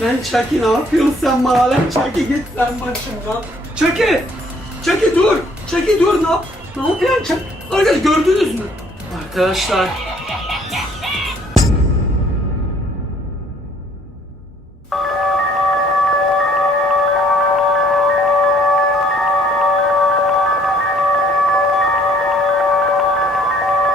Lan Chucky ne yapıyorsun sen bana lan Chucky git lan başımdan. Chucky! Chucky dur! Chucky dur ne yap? Ne yapıyorsun Chucky? Arkadaşlar gördünüz mü? Arkadaşlar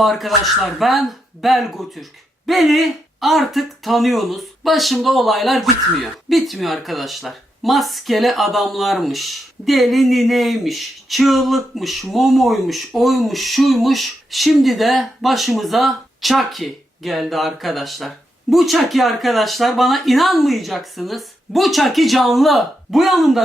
Merhaba arkadaşlar ben Belgo Türk. Beni artık tanıyorsunuz. Başımda olaylar bitmiyor. Bitmiyor arkadaşlar. Maskeli adamlarmış. Deli nineymiş. Çığlıkmış. Momoymuş. Oymuş. Şuymuş. Şimdi de başımıza Chucky geldi arkadaşlar. Bu Chucky arkadaşlar bana inanmayacaksınız. Bu Chucky canlı. Bu yanımda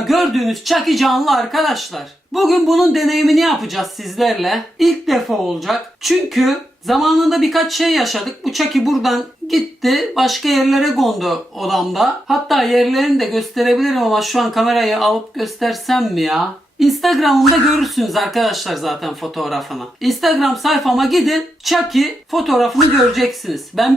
gördüğünüz Chucky canlı arkadaşlar. Bugün bunun deneyimini yapacağız sizlerle. İlk defa olacak. Çünkü zamanında birkaç şey yaşadık. Bu Chucky buradan gitti. Başka yerlere kondu odamda. Hatta yerlerini de gösterebilirim ama şu an kamerayı alıp göstersem mi ya? Instagram'ımda görürsünüz arkadaşlar zaten fotoğrafını. Instagram sayfama gidin. Chucky fotoğrafını göreceksiniz. Ben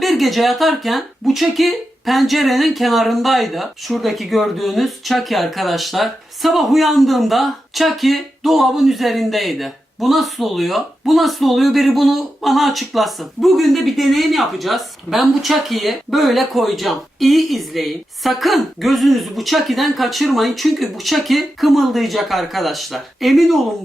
bir gece yatarken bu Chucky pencerenin kenarındaydı. Şuradaki gördüğünüz Chucky arkadaşlar. Sabah uyandığımda Chucky dolabın üzerindeydi. Bu nasıl oluyor? Bu nasıl oluyor? Biri bunu bana açıklasın. Bugün de bir deneyim yapacağız. Ben bu Chucky'yi böyle koyacağım. İyi izleyin. Sakın gözünüzü bu Chucky'den kaçırmayın. Çünkü bu Chucky kımıldayacak arkadaşlar. Emin olun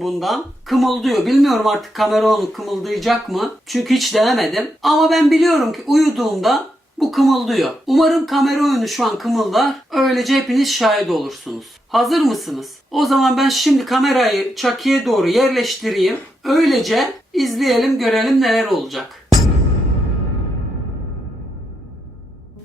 bundan. Kımıldıyor. Bilmiyorum artık kamera onu kımıldayacak mı? Çünkü hiç denemedim. Ama ben biliyorum ki uyuduğumda bu kımıldıyor. Umarım kamera oyunu şu an kımıldar. Öylece hepiniz şahit olursunuz. Hazır mısınız? O zaman ben şimdi kamerayı Chucky'ye doğru yerleştireyim. Öylece izleyelim görelim neler olacak.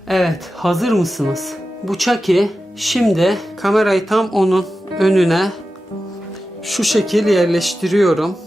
Evet hazır mısınız? Bu Chucky şimdi kamerayı tam onun önüne şu şekil yerleştiriyorum.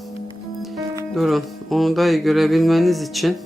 Durun onu da görebilmeniz için.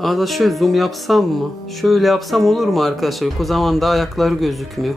Arada şöyle zoom yapsam mı? Şöyle yapsam olur mu arkadaşlar? O zaman da ayakları gözükmüyor.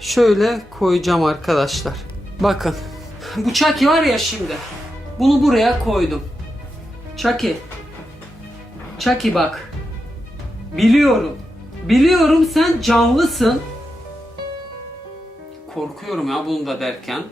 Şöyle koyacağım arkadaşlar. Bakın. Bu Chucky var ya şimdi. Bunu buraya koydum. Chucky. Chucky bak. Biliyorum. Biliyorum sen canlısın. Korkuyorum ya bunu da derken.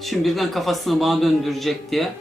Şimdi birden kafasını bana döndürecek diye.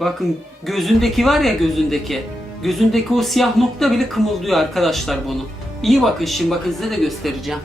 Bakın gözündeki var ya gözündeki. Gözündeki o siyah nokta bile kımıldıyor arkadaşlar bunu. İyi bakın şimdi bakın size de göstereceğim.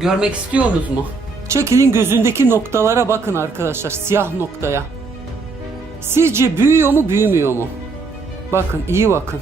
Görmek istiyorsunuz mu? Chucky'nin gözündeki noktalara bakın arkadaşlar. Siyah noktaya. Sizce büyüyor mu büyümüyor mu? Bakın iyi bakın.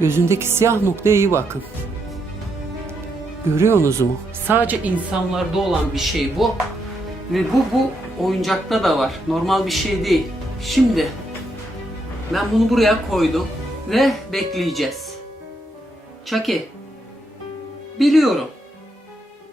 Gözündeki siyah noktaya iyi bakın. Görüyorsunuz mu? Sadece insanlarda olan bir şey bu. Ve bu bu oyuncakta da var. Normal bir şey değil. Şimdi ben bunu buraya koydum ve bekleyeceğiz. Chucky. Biliyorum.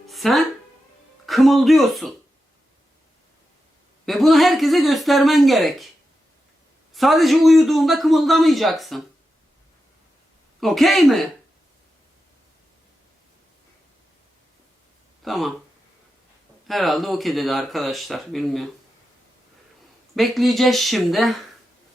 Sen kımıldıyorsun. Ve bunu herkese göstermen gerek. Sadece uyuduğunda kımıldamayacaksın. Okey mi? Tamam. Herhalde okey dedi arkadaşlar. Bilmiyorum. Bekleyeceğiz şimdi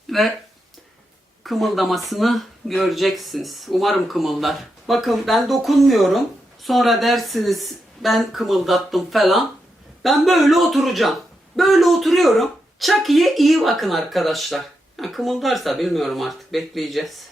ve kımıldamasını göreceksiniz. Umarım kımıldar. Bakın ben dokunmuyorum. Sonra dersiniz ben kımıldattım falan. Ben böyle oturacağım. Böyle oturuyorum. Chucky'ye iyi bakın arkadaşlar. Ha, kımıldarsa bilmiyorum artık bekleyeceğiz.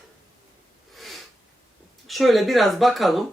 Şöyle biraz bakalım.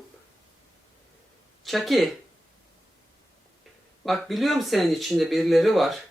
Chucky. Bak biliyorum senin içinde birileri var.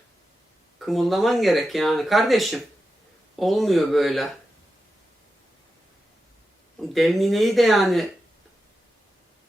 Kımıldaman gerek yani kardeşim. Olmuyor böyle. Delnineyi de yani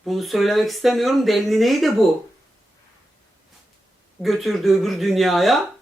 bunu söylemek istemiyorum. Delnineyi de bu götürdü öbür dünyaya.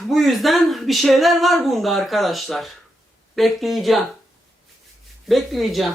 Bu yüzden bir şeyler var bunda arkadaşlar. Bekleyeceğim. Bekleyeceğim.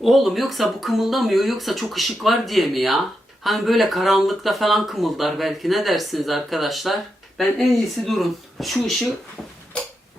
Oğlum yoksa bu kımıldamıyor yoksa çok ışık var diye mi ya? Hani böyle karanlıkta falan kımıldar belki ne dersiniz arkadaşlar? Ben en iyisi durun. Şu ışığı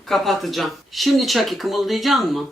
Kapatacağım. Şimdi Chucky kımıldayacaksın mı?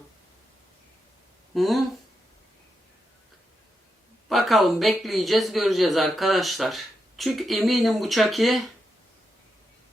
Hı? Bakalım bekleyeceğiz göreceğiz arkadaşlar. Çünkü eminim bu Chucky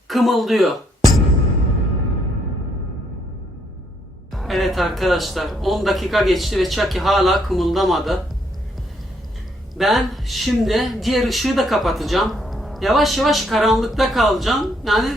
kımıldıyor. Evet arkadaşlar 10 dakika geçti ve Chucky hala kımıldamadı. Ben şimdi diğer ışığı da kapatacağım. Yavaş yavaş karanlıkta kalacağım. Yani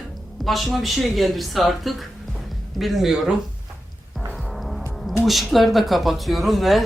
başıma bir şey gelirse artık bilmiyorum. Bu ışıkları da kapatıyorum ve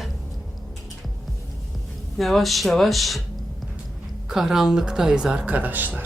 yavaş yavaş karanlıktayız arkadaşlar.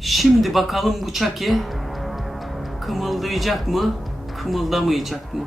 Şimdi bakalım bu Chucky kımıldayacak mı, kımıldamayacak mı?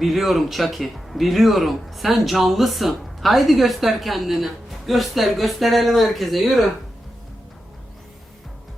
Biliyorum Chucky, biliyorum. Sen canlısın. Haydi göster kendini. Göster, gösterelim herkese. Yürü.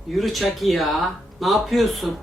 Yürü Chucky ya. Ne yapıyorsun?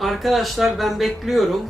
Arkadaşlar ben bekliyorum.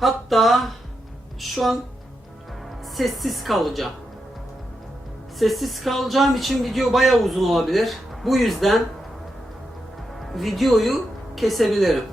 Hatta şu an sessiz kalacağım. Sessiz kalacağım için video bayağı uzun olabilir. Bu yüzden videoyu kesebilirim.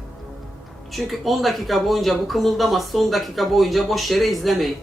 Çünkü 10 dakika boyunca bu kımıldamazsa 10 dakika boyunca boş yere izlemeyin.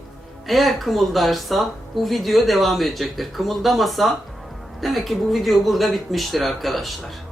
Eğer kımıldarsa bu video devam edecektir. Kımıldamasa demek ki bu video burada bitmiştir arkadaşlar.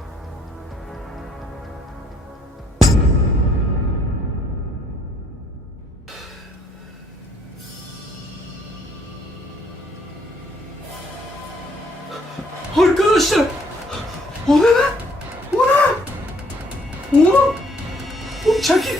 Chucky!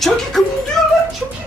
Chucky kımıldıyor lan Chucky!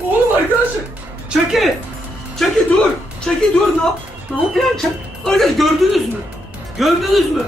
Oğlum arkadaşlar! Chucky! Chucky dur! Chucky dur! Ne yap? Ne yapıyorsun Chucky? Arkadaşlar gördünüz mü? Gördünüz mü?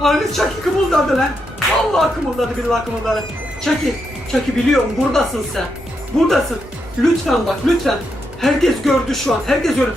Arkadaşlar Chucky kımıldadı lan! Vallahi kımıldadı billahi kımıldadı. Chucky! Chucky biliyorum buradasın sen. Buradasın. Lütfen bak lütfen. Herkes gördü şu an. Herkes gördü.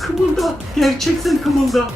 Kımılda. Gerçeksen kımılda.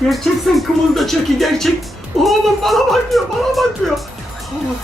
Gerçeksen kımılda Chucky gerçek. Oğlum bana bakmıyor. Bana bakmıyor. Oğlum.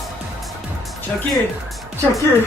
Chucky. Chucky.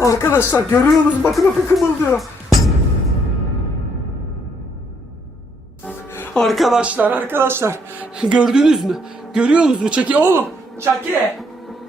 Arkadaşlar görüyor musunuz? Bakın bakın kımıldıyor. Arkadaşlar arkadaşlar gördünüz mü? Görüyor musunuz mu Chucky oğlum? Chucky.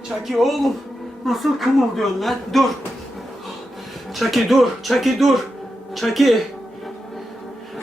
Chucky oğlum. Nasıl kımıldıyorsun lan? Dur. Chucky dur. Chucky dur. Chucky.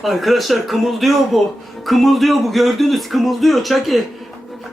Arkadaşlar kımıldıyor bu. Kımıldıyor bu gördünüz kımıldıyor Chucky.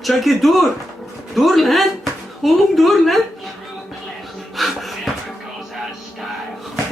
Chucky dur. Dur lan. Oğlum dur lan.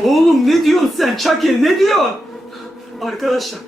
Oğlum ne diyorsun sen Chucky ne diyorsun? Arkadaşlar.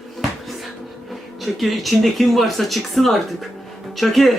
Chucky içinde kim varsa çıksın artık. Chucky.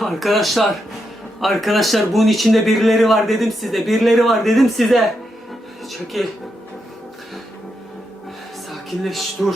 Arkadaşlar. Arkadaşlar bunun içinde birileri var dedim size. Birileri var dedim size. Chucky. Sakinleş dur.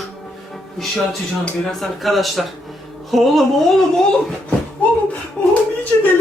Işığı açacağım biraz arkadaşlar. Oğlum oğlum oğlum. Oğlum oğlum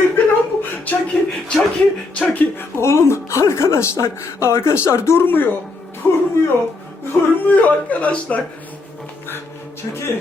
delirdi lan bu. Chucky Chucky Chucky. Oğlum arkadaşlar arkadaşlar durmuyor. Durmuyor. Durmuyor arkadaşlar. Chucky.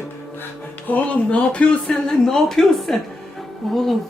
Oğlum ne yapıyorsun sen lan ne yapıyorsun sen? Oğlum.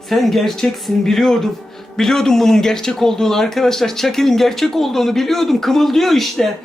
Sen gerçeksin biliyordum. Biliyordum bunun gerçek olduğunu arkadaşlar. Chucky'nin gerçek olduğunu biliyordum. Kımıldıyor işte.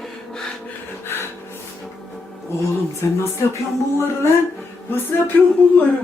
Oğlum sen nasıl yapıyorsun bunları lan? Nasıl yapıyorsun bunları?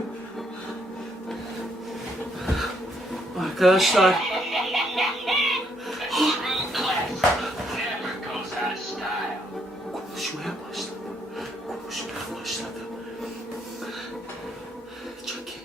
Arkadaşlar konuşmaya başladı. Konuşmaya başladı. Chucky.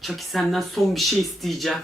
Chucky senden son bir şey isteyeceğim.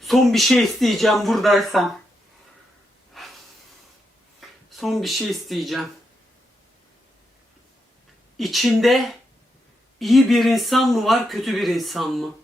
Son bir şey isteyeceğim buradaysan. Son bir şey isteyeceğim. İçinde iyi bir insan mı var, kötü bir insan mı?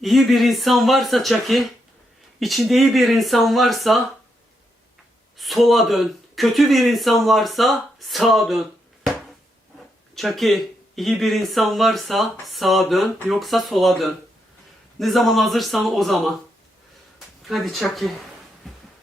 İyi bir insan varsa Chucky, içinde iyi bir insan varsa sola dön. Kötü bir insan varsa sağa dön. Chucky, iyi bir insan varsa sağa dön, yoksa sola dön. Ne zaman hazırsan o zaman. Hadi Chucky.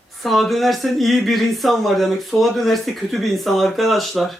Sağa dönersen iyi bir insan var demek. Sola dönerse kötü bir insan arkadaşlar.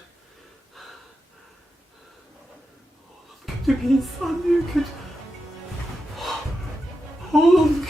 Oğlum kötü bir insan diyor kötü. Oğlum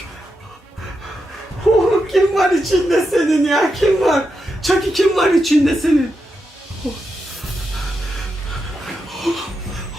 içinde senin ya? Kim var? Chucky kim var içinde senin?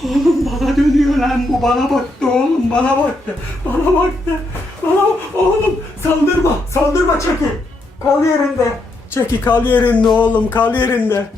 Oğlum bana dönüyor lan bu. Bana baktı oğlum bana baktı. Bana baktı. Bana oğlum saldırma saldırma Chucky. Kal yerinde. Chucky kal yerinde oğlum kal yerinde.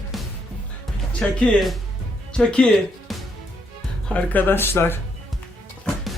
Chucky Chucky. Arkadaşlar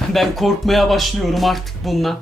ben korkmaya başlıyorum artık bundan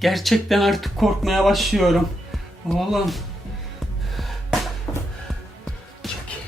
gerçekten artık korkmaya başlıyorum oğlum Chucky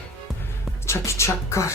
Chucky Çakkar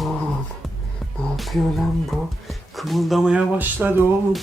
Oğlum ne yapıyor lan bu? Kımıldamaya başladı oğlum.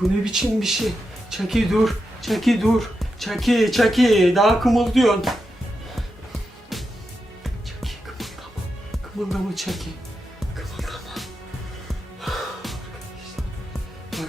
Bu ne biçim bir şey? Çaki dur. Çaki dur. Çaki, Çaki daha kımıldıyorsun. Çaki kımıldama. Kımıldama Çaki.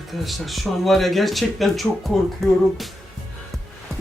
Arkadaşlar, şu an var ya gerçekten çok korkuyorum.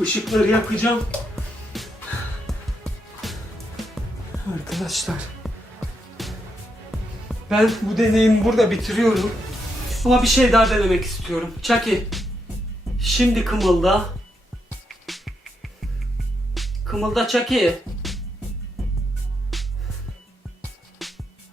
Işıkları yakacağım. Arkadaşlar ben bu deneyimi burada bitiriyorum. Ama bir şey daha denemek istiyorum. Chucky. Şimdi kımılda. Kımılda Chucky.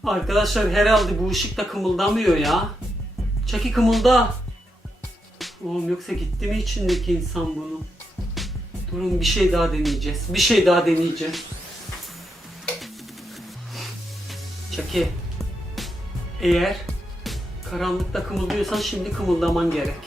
Arkadaşlar herhalde bu ışık da kımıldamıyor ya. Chucky kımılda. Oğlum yoksa gitti mi içindeki insan bunu? Durun bir şey daha deneyeceğiz. Bir şey daha deneyeceğiz. Chucky. Eğer karanlıkta kımıldıyorsan şimdi kımıldaman gerek.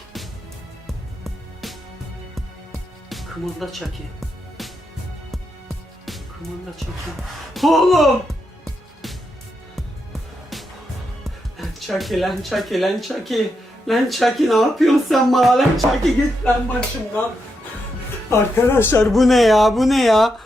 Kımılda Chucky. Kımılda Chucky. Oğlum! Chucky lan Chucky lan Chucky. Lan Chucky ne yapıyorsun sen bana lan Chucky git lan başımdan. Arkadaşlar bu ne ya bu ne ya?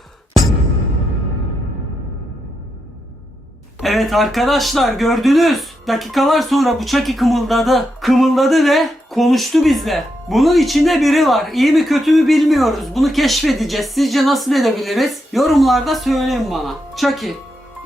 Evet arkadaşlar gördünüz. Dakikalar sonra bu Chucky kımıldadı. Kımıldadı ve konuştu bizle. Bunun içinde biri var. İyi mi kötü mü bilmiyoruz. Bunu keşfedeceğiz. Sizce nasıl edebiliriz? Yorumlarda söyleyin bana. Chucky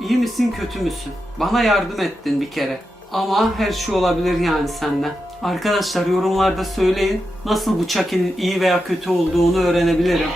iyi misin kötü müsün? Bana yardım ettin bir kere. Ama her şey olabilir yani senden. Arkadaşlar yorumlarda söyleyin. Nasıl bu Chucky'nin iyi veya kötü olduğunu öğrenebilirim.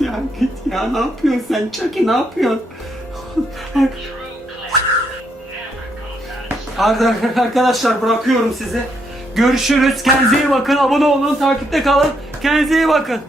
Ya git ya ne yapıyorsun sen Chucky ne yapıyorsun? Arkadaşlar bırakıyorum sizi. Görüşürüz. Kendinize iyi bakın. Abone olun. Takipte kalın. Kendinize iyi bakın.